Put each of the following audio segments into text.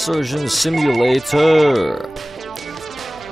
Surgeon Simulator.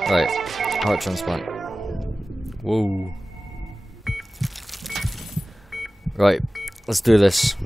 Right, heart transplant. Whoa. Right, let's do this.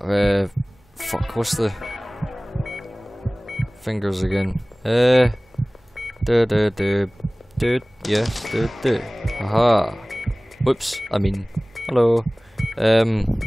Uh, fuck, what's the fingers again? Uh, do do do do yes do do. Aha. Whoops. I mean, hello. Um,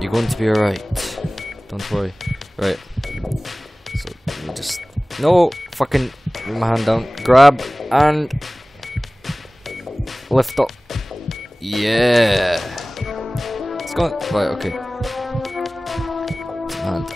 you're going to be alright. Don't worry. Right. So just no fucking my hand down. Grab and lift up. Yeah. It's going right. Okay. And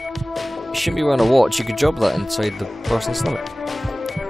you shouldn't be wearing a watch. You could drop that inside the person's stomach.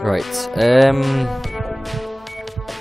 Right. Um.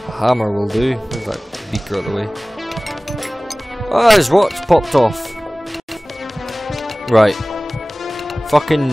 A hammer will do. Move that beaker out of the way. Ah, his watch popped off. Right. Fucking.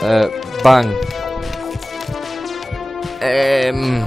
Uh, bang. Um.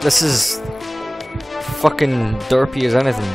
This is fucking derpy as anything.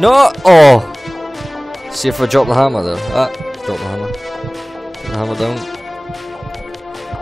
No! Oh! See if I drop the hammer though. Ah, drop the hammer. Put the hammer down.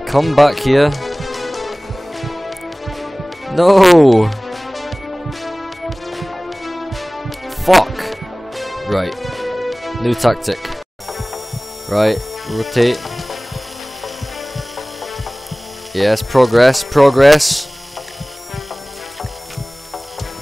Come back here. No! Fuck! Right. New tactic. Right, rotate. Yes, progress, progress.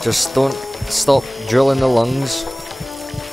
Just don't stop drilling the lungs.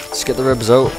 Just get the ribs out.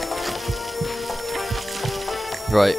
Right,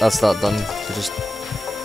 that's that done. Just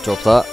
drop that.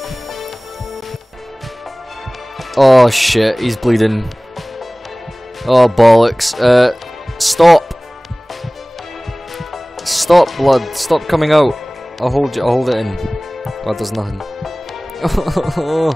Oh shit, he's bleeding. Oh bollocks. Uh, stop. Stop, blood. Stop coming out. I'll hold you. I'll hold it in. It does nothing.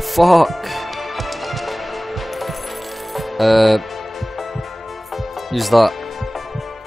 Fuck. Uh. Use that.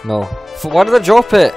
No. F why did I drop it?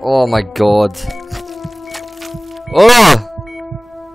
Oh my god. Oh!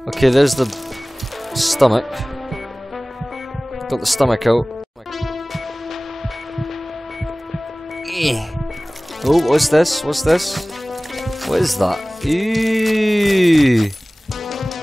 Okay, there's the stomach. Got the stomach out. Oh, what's this? What's this? What is that? Eee.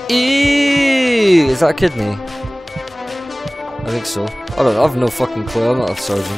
Eee. Is that a kidney? I think so. I don't know. I have no fucking clue. I'm not a surgeon.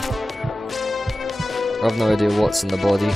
I have no idea what's in the body.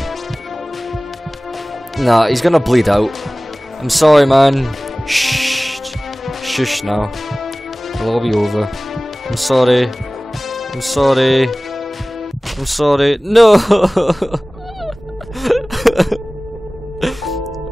Nah, he's gonna bleed out. I'm sorry, man. Shh. Shush now. It'll all be over. I'm sorry. I'm sorry. I'm sorry. No!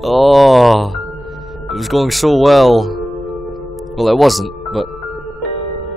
oh. It was going so well. Well, it wasn't, but...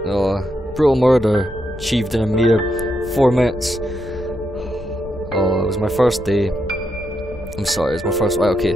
Oh, brutal murder achieved in a mere four minutes. Oh, it was my first day. I'm sorry, it's my first... Right, okay.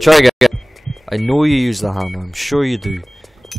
Try again. I know you use the hammer, I'm sure you do.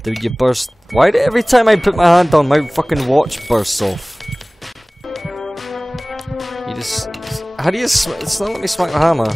Did you burst... Why did every time I put my hand on, my fucking watch bursts off? How do you... It's not let me smack the hammer.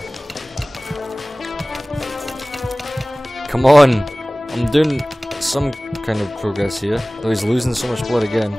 Come on. I'm doing some kind of progress here. Though he's losing so much blood again.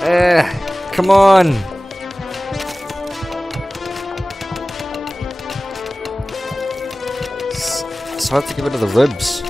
Eh, come on. It's, it's hard to get rid of the ribs.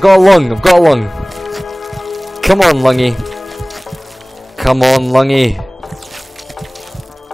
I've got a lung, I've got a lung. Come on, lungy. Come on, lungy.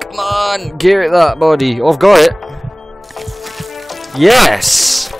Come on, get that body. Oh, I've got it. Yes!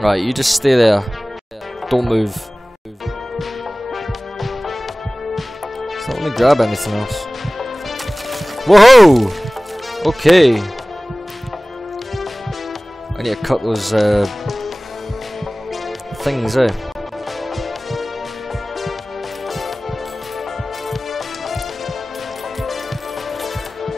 Right, you just stay there. Don't move. It's not let me grab anything else. Whoa! Okay. I need to cut those uh, things, eh?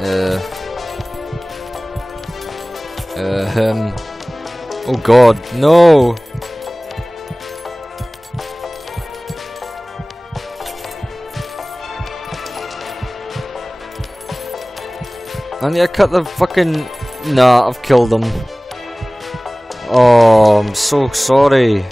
Uh. Uh, um. Oh god, no! I need to cut the fucking... Nah, I've killed them. Oh, I'm so sorry.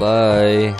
Bye.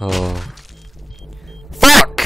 Oh. Fuck!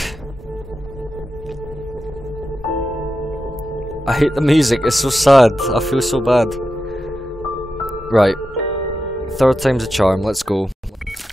I hate the music, it's so sad. I feel so bad. Right. Third time's a charm, let's go.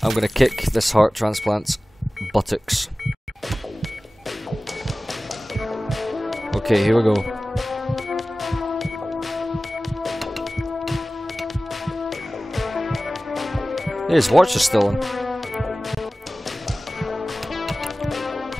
I'm gonna kick this heart transplant's buttocks. Okay, here we go. His watch is still on.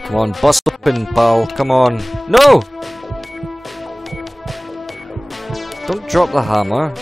Come on, bust open, pal. Come on. No! Don't drop the hammer.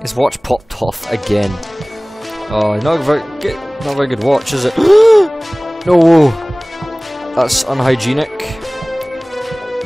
His watch popped off again. Oh, not very, not very good watch, is it? no! That's unhygienic.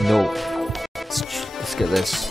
No. Let's, let's get this.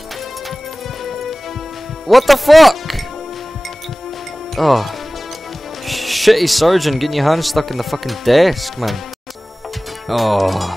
What the fuck? Oh. Shitty surgeon getting your hand stuck in the fucking desk, man. Oh.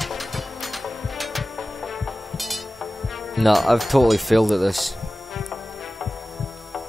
No, I've totally failed at this.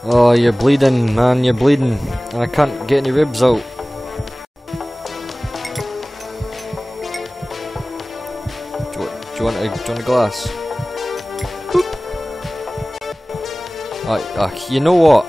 Oh, you're bleeding, man, you're bleeding. And I can't get any ribs out. Do you, do you want, a, do you want a glass? Boop. Uh, uh, you know what?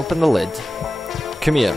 Open the lid. Come here.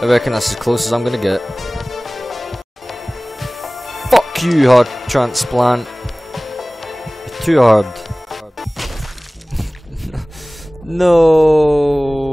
I reckon that's as close as I'm gonna get. Fuck you, hard transplant. Too hard. no.